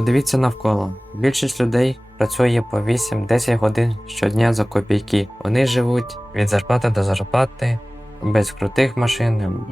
Подивіться навколо. Більшість людей працює по 8-10 годин щодня за копійки. Вони живуть від зарплати до зарплати, без крутих машин,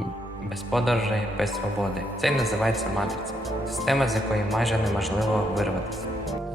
без подорожей, без свободи. Це й називається матриця. Система, з якої майже неможливо вирватися.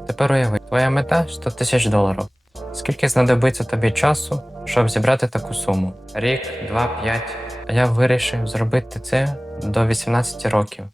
Тепер уяви, твоя мета 100 тисяч доларів. Скільки знадобиться тобі часу, щоб зібрати таку суму? Рік, два, п'ять. Я вирішив зробити це до 18 років.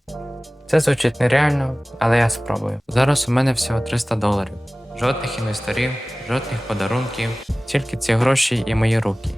Це звучить нереально, але я спробую. Зараз у мене всього 300 доларів. Жодних інвесторів, жодних подарунків, тільки ці гроші і мої руки.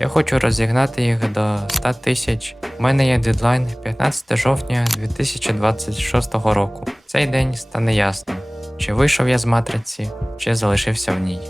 Я хочу розігнати їх до 100 тисяч. У мене є дедлайн 15 жовтня 2026 року. Цей день стане ясним, чи вийшов я з матриці, чи залишився в ній.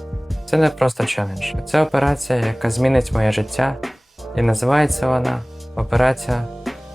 Це не просто челендж, це операція, яка змінить моє життя, і називається вона Операція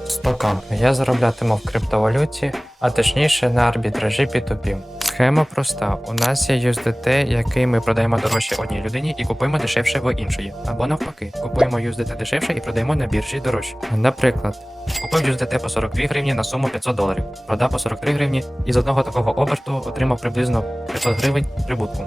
Стокам. Я зароблятиму в криптовалюті, а точніше на арбітражі P2P. Схема проста. У нас є USDT, який ми продаємо дорожче одній людині і купуємо дешевше в іншої. Або навпаки, купуємо USDT дешевше і продаємо на біржі дорожче. Наприклад, купив USDT по 42 гривні на суму 500 доларів, продав по 43 гривні і з одного такого оберту отримав приблизно 500 гривень прибутку.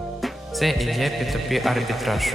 Це і є P2P арбітраж.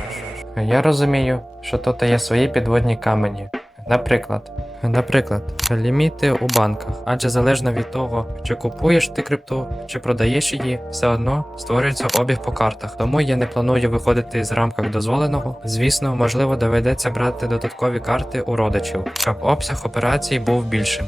Я розумію, що тут є свої підводні камені. Наприклад, наприклад, ліміти у банках, адже залежно від того, чи купуєш ти крипту, чи продаєш її, все одно створюється обіг по картах. Тому я не планую виходити з рамках дозволеного. Звісно, можливо, доведеться брати додаткові карти у родичів, щоб обсяг операцій був більшим.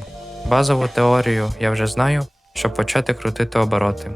Базову теорію я вже знаю, щоб почати крутити обороти.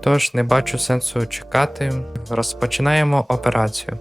Тож не бачу сенсу чекати. Розпочинаємо операцію.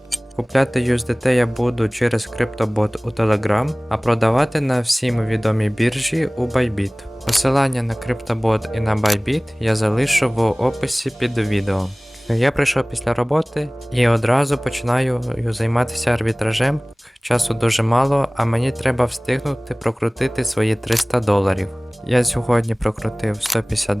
Купляти USDT я буду через криптобот у Telegram, а продавати на всім відомій біржі у Bybit. Посилання на криптобот і на Bybit я залишу в описі під відео. Я прийшов після роботи і одразу починаю займатися арбітражем. Часу дуже мало, а мені треба встигнути прокрутити свої 300 доларів. Я сьогодні прокрутив 150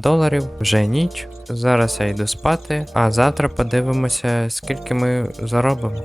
доларів, вже ніч. Зараз я йду спати, а завтра подивимося, скільки ми заробимо.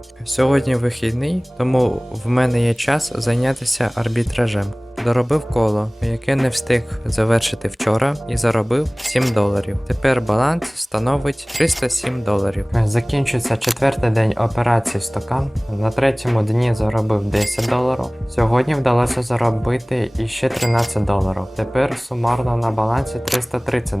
Сьогодні вихідний, тому в мене є час зайнятися арбітражем. Доробив коло, яке не встиг завершити вчора, і заробив 7 доларів. Тепер баланс становить 307 доларів. Закінчується четвертий день операції стокан. На третьому дні заробив 10 доларів. Сьогодні вдалося заробити іще 13 доларів. Тепер сумарно на балансі 330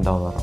доларів.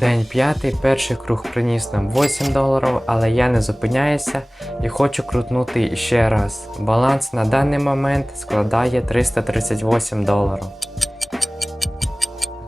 День п'ятий, перший круг приніс нам 8 доларів, але я не зупиняюся і хочу крутнути ще раз. Баланс на даний момент складає 338 доларів.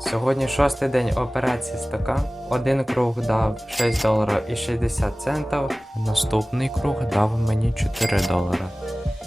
Сьогодні шостий день операції стака. Один круг дав 6 доларів і 60 центів. Наступний круг дав мені 4 долари.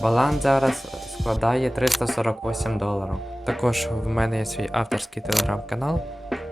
Баланс зараз складає 348 доларів. Також в мене є свій авторський телеграм-канал.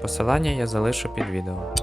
Посилання я залишу під відео.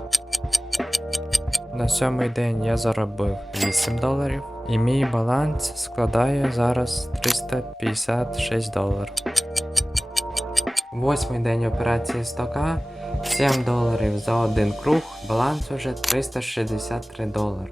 На сьомий день я заробив 8 доларів, і мій баланс складає зараз 356 доларів. Восьмий день операції стока 7 доларів за один круг, баланс уже 363 долари.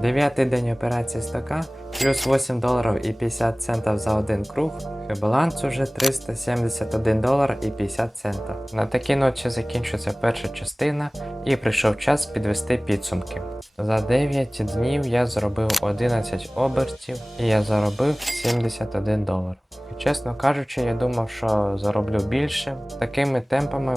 Дев'ятий день операції стока плюс 8 доларів і 50 центів за один круг, і баланс уже 371 долар і 50 центів. На такій ночі закінчується перша частина і прийшов час підвести підсумки. За 9 днів я зробив 11 обертів і я заробив 71 долар. Чесно кажучи, я думав, що зароблю більше. Такими темпами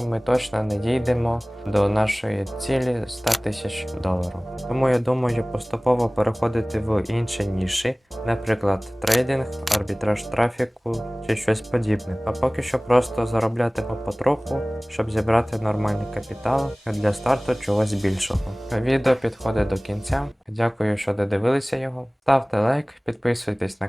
ми точно не дійдемо до нашої цілі 100 тисяч доларів. Тому я думаю поступово переходити в інші ніші, наприклад, трейдинг, арбітраж трафіку чи щось подібне. А поки що просто заробляти потроху, щоб зібрати нормальний капітал для старту чогось більшого. Відео підходить до кінця. Дякую, що додивилися його. Ставте лайк, підписуйтесь на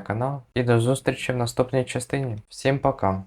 канал і до зустрічі в наступній частині. Всім пока!